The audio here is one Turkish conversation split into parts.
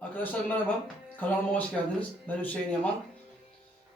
Arkadaşlar merhaba, kanalıma hoş geldiniz. Ben Hüseyin Yaman.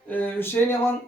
Ee, Hüseyin Yaman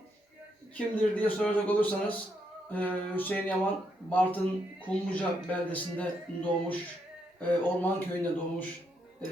kimdir diye soracak olursanız, e, Hüseyin Yaman Bartın Kumluca beldesinde doğmuş, e, Orman Köyü'nde doğmuş e,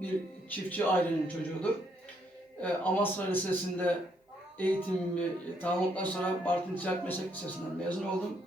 bir çiftçi ailenin çocuğudur. E, Amasra Lisesi'nde eğitimimi tamamladıktan sonra Bartın Ticaret Meslek Lisesi'nden mezun oldum.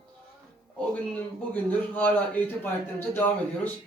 O gün bugündür hala eğitim faaliyetlerimize devam ediyoruz.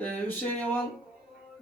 Ee, Hüseyin Yaman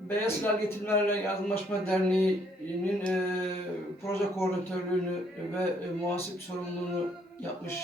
Beyaz Hilal Yetimlerle Yardımlaşma Derneği'nin e, proje koordinatörlüğünü ve e, muhasip sorumluluğunu yapmış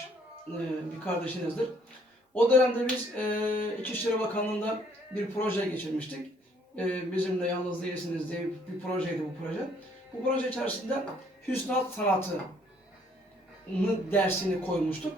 e, bir kardeşinizdir. O dönemde biz e, İçişleri Bakanlığı'nda bir proje geçirmiştik. E, bizim de yalnız değilsiniz diye bir projeydi bu proje. Bu proje içerisinde Hüsnat Sanatı dersini koymuştuk.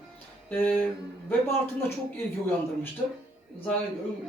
E, ve Bartın'da çok ilgi uyandırmıştı. Zannediyorum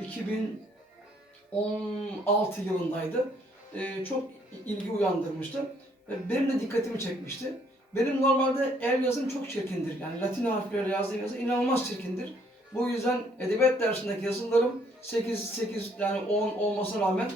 2016 yılındaydı. E, çok ilgi uyandırmıştı. Ve benim de dikkatimi çekmişti. Benim normalde el yazım çok çirkindir. Yani Latin harfleriyle yazdığım yazı inanılmaz çirkindir. Bu yüzden edebiyat dersindeki yazılarım 8, 8 yani 10 olmasına rağmen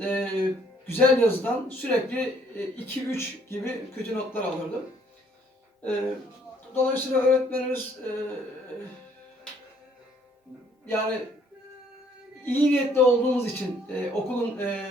e, güzel yazıdan sürekli e, 2-3 gibi kötü notlar alırdım. E, dolayısıyla öğretmenimiz e, yani iyi niyetli olduğumuz için e, okulun e,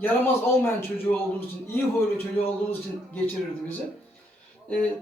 yaramaz olmayan çocuğu olduğumuz için, iyi huylu çocuğu olduğumuz için geçirirdi bizi. E,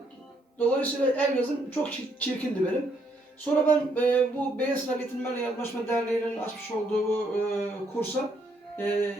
dolayısıyla el yazım çok çir- çirkindi benim. Sonra ben e, bu Beyaz Sınav Yetimlerle Yardımlaşma Derneği'nin açmış olduğu bu, e, kursa e,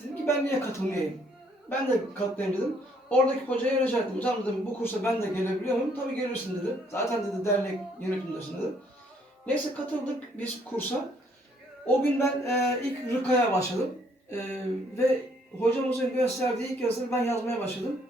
dedim ki ben niye katılmayayım? Ben de katılayım dedim. Oradaki hocaya rica ettim. Hocam dedim bu kursa ben de gelebiliyor muyum? Tabii gelirsin dedi. Zaten dedi dernek yönetimdesin dedi. Neyse katıldık biz kursa. O gün ben e, ilk Rıka'ya başladım. E, ve hocamızın gösterdiği ilk yazıları ben yazmaya başladım.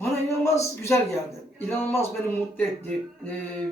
Bana inanılmaz güzel geldi. İnanılmaz beni mutlu etti. E,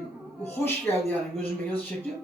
hoş geldi yani gözüme yazı çekti.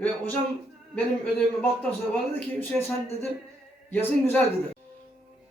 Ve hocam benim ödevime baktıktan sonra bana dedi ki Hüseyin sen dedi yazın güzel dedi.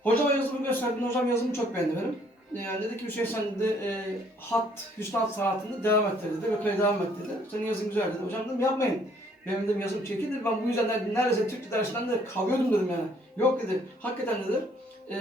Hocama yazımı gösterdim. Hocam yazımı çok beğendi benim. Yani dedi ki Hüseyin sen dedi e, hat, hüsnat sanatında devam et dedi. Röpeye devam et dedi. Senin yazın güzel dedi. Hocam dedim yapmayın. Benim dedim yazım çirkindir. Ben bu yüzden de neredeyse Türkçe dersinden de kalıyordum dedim yani. Yok dedi. Hakikaten dedi. E,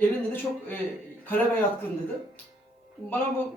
elin dedi çok e, kaleme yatkın dedi. Bana bu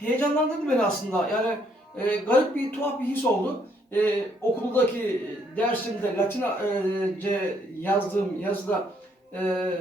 heyecanlandırdı beni aslında. Yani e, garip bir tuhaf bir his oldu. E, okuldaki dersimde Latince yazdığım yazıda e,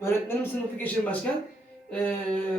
öğretmenim sınıfı geçirmezken e,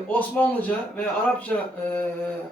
Osmanlıca ve Arapça e,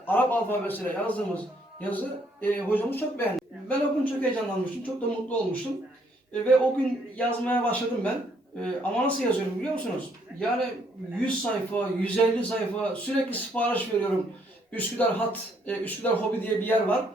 Arap alfabesiyle yazdığımız yazı e, hocamız çok beğendi. Ben o gün çok heyecanlanmıştım, çok da mutlu olmuştum. E, ve o gün yazmaya başladım ben. E, ama nasıl yazıyorum biliyor musunuz? Yani 100 sayfa, 150 sayfa sürekli sipariş veriyorum. Üsküdar Hat, e, Üsküdar Hobi diye bir yer var.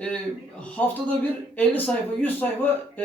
E, haftada bir 50 sayfa, 100 sayfa e,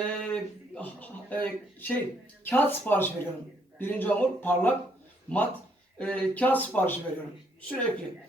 e, şey kağıt sipariş veriyorum. Birinci hamur parlak, mat, e, kağıt siparişi veriyorum. Sürekli.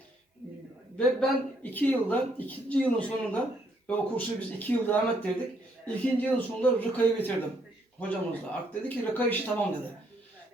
Ve ben iki yılda, ikinci yılın sonunda ve o kursu biz iki yıl devam ettirdik. İkinci yılın sonunda Rıka'yı bitirdim hocamızla. Artık dedi ki Rıka işi tamam dedi.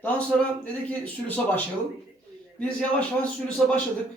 Daha sonra dedi ki Sülüs'e başlayalım. Biz yavaş yavaş Sülüs'e başladık.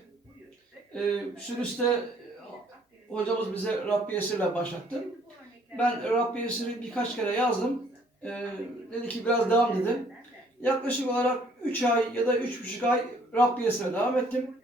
Ee, Sülüs'te hocamız bize Rabbi Esir'le başlattı. Ben Rabbi Esir'i birkaç kere yazdım. Ee, dedi ki biraz devam dedi. Yaklaşık olarak 3 ay ya da 3,5 ay Rabbi Esir'e devam ettim.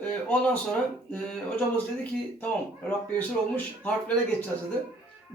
Ee, ondan sonra e, hocamız dedi ki tamam Rabbi Esir olmuş harflere geçeceğiz dedi.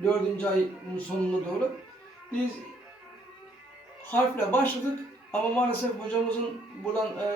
Dördüncü ayın sonuna doğru. Biz harfle başladık ama maalesef hocamızın buradan e,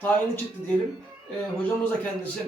tayini çıktı diyelim. E, hocamız da kendisi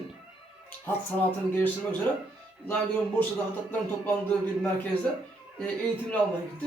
hat sanatını geliştirmek üzere zannediyorum Bursa'da hatatların toplandığı bir merkezde e, eğitimini almaya gitti.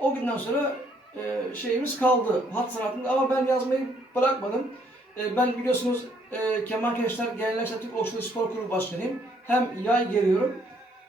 O günden sonra e, şeyimiz kaldı hat sanatında ama ben yazmayı bırakmadım. E, ben biliyorsunuz e, Kemalkeşler Geleneksel Türk Okçulu Spor Kulübü Başkanıyım. Hem yay geriyorum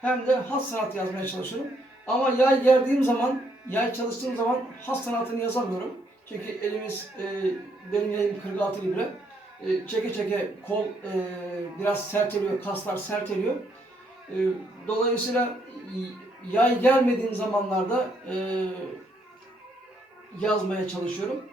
hem de hat sanatı yazmaya çalışıyorum. Ama yay gerdiğim zaman, yay çalıştığım zaman has sanatını yazamıyorum. Çünkü elimiz, e, benim yayım 46 libre. E, çeke çeke kol e, biraz serteliyor, kaslar serteliyor. E, dolayısıyla yay gelmediğim zamanlarda yazmaya çalışıyorum.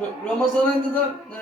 Ra- Ramazan ayında da e,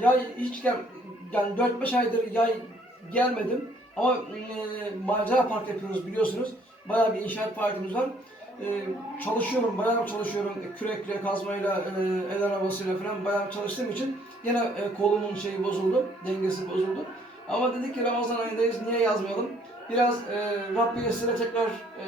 yay hiç gel, yani 4-5 aydır yay gelmedim. Ama e, macera park yapıyoruz biliyorsunuz. Bayağı bir inşaat parkımız var. E, çalışıyorum, bayağı çalışıyorum. E, kürekle, kazmayla, e, el arabasıyla falan bayağı çalıştığım için yine e, kolumun şeyi bozuldu, dengesi bozuldu. Ama dedik ki Ramazan ayındayız, niye yazmayalım? Biraz e, Rabbi tekrar e,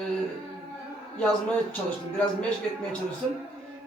yazmaya çalıştım, biraz meşk etmeye çalıştım.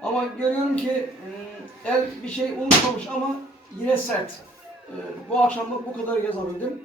Ama görüyorum ki e, el bir şey unutmamış ama yine sert. E, bu akşamlık bu kadar yazabildim.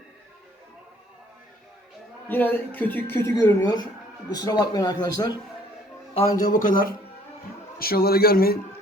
Yine kötü kötü görünüyor. Kusura bakmayın arkadaşlar. Anca bu kadar. Şuraları görmeyin.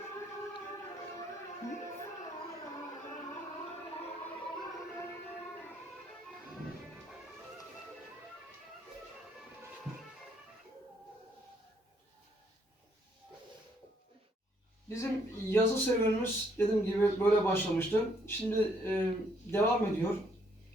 Bizim yazı serüvenimiz dediğim gibi böyle başlamıştı. Şimdi e, devam ediyor.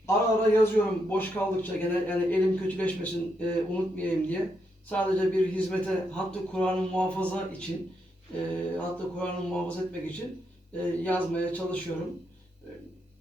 Ara ara yazıyorum boş kaldıkça gene yani elim kötüleşmesin e, unutmayayım diye. Sadece bir hizmete hattı Kur'an'ı muhafaza için, e, hattı Kur'an'ı muhafaza etmek için e, yazmaya çalışıyorum. E,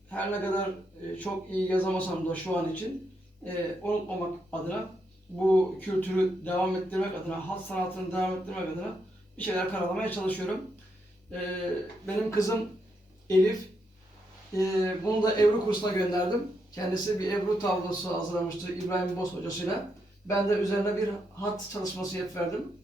her ne kadar e, çok iyi yazamasam da şu an için e, unutmamak adına bu kültürü devam ettirmek adına, hat sanatını devam ettirmek adına bir şeyler karalamaya çalışıyorum. E, benim kızım Elif, e, bunu da Ebru kursuna gönderdim. Kendisi bir Ebru tablosu hazırlamıştı İbrahim Boz hocasıyla. Ben de üzerine bir hat çalışması yapıp verdim.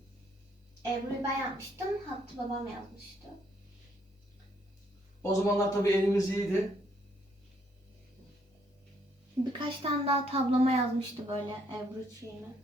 Ebru'yu ben yapmıştım. Hattı babam yazmıştı. O zamanlar tabii elimiz iyiydi. Birkaç tane daha tabloma yazmıştı böyle Ebru şeyini.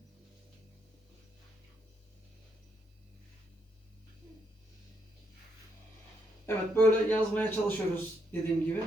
Evet böyle yazmaya çalışıyoruz dediğim gibi.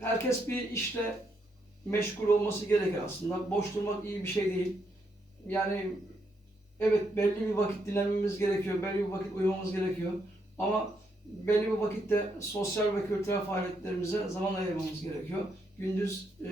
Herkes bir işle meşgul olması gerekir aslında. Boş durmak iyi bir şey değil. Yani evet belli bir vakit dinlenmemiz gerekiyor, belli bir vakit uyumamız gerekiyor. Ama belli bir vakitte sosyal ve kültürel faaliyetlerimize zaman ayırmamız gerekiyor. Gündüz e,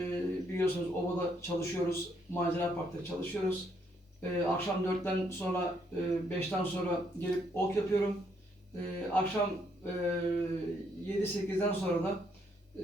biliyorsunuz Oba'da çalışıyoruz, Macera Park'ta çalışıyoruz. E, akşam 4'ten sonra, e, 5'ten sonra gelip ok yapıyorum. E, akşam e, 7-8'den sonra da e,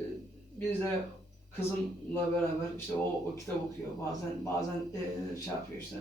biz de kızımla beraber işte o, o kitap okuyor. Bazen bazen e, şey yapıyor işte.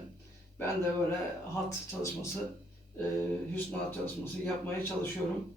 Ben de böyle hat çalışması, e, hüsnü hat çalışması yapmaya çalışıyorum.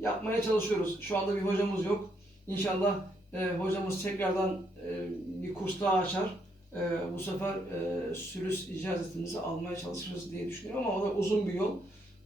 Yapmaya çalışıyoruz. Şu anda bir hocamız yok. İnşallah e, hocamız tekrardan e, bir kurs daha açar. E, bu sefer e, sülüs icazetimizi almaya çalışırız diye düşünüyorum ama o da uzun bir yol,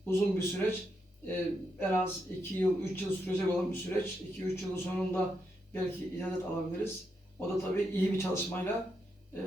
uzun bir süreç. E, en az 2 yıl, 3 yıl sürecek olan bir süreç. 2-3 yılın sonunda belki icazet alabiliriz. O da tabii iyi bir çalışmayla e,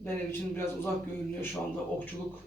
benim için biraz uzak görünüyor şu anda okçuluk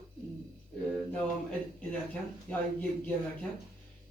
e, devam ed- ederken, yay ge- gererken,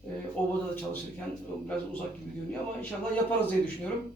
e, obada da çalışırken biraz uzak gibi görünüyor ama inşallah yaparız diye düşünüyorum.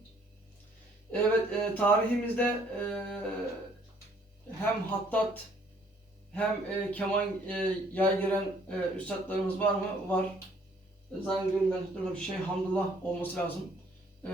Evet, e, tarihimizde e, hem hattat hem e, keman e, yay geren e, üstadlarımız var mı? Var. Zannediyorum ben hatırlıyorum şey Hamdullah olması lazım. E,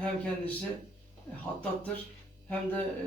hem kendisi e, hattattır hem de e,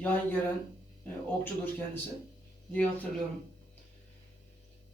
yay geren e, okçudur kendisi diye hatırlıyorum.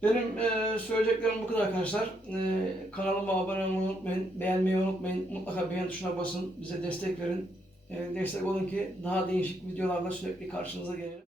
Benim e, söyleyeceklerim bu kadar arkadaşlar. E, kanalıma abone olmayı unutmayın, beğenmeyi unutmayın. Mutlaka beğen tuşuna basın, bize destek verin. E, destek olun ki daha değişik videolarla sürekli karşınıza gelelim.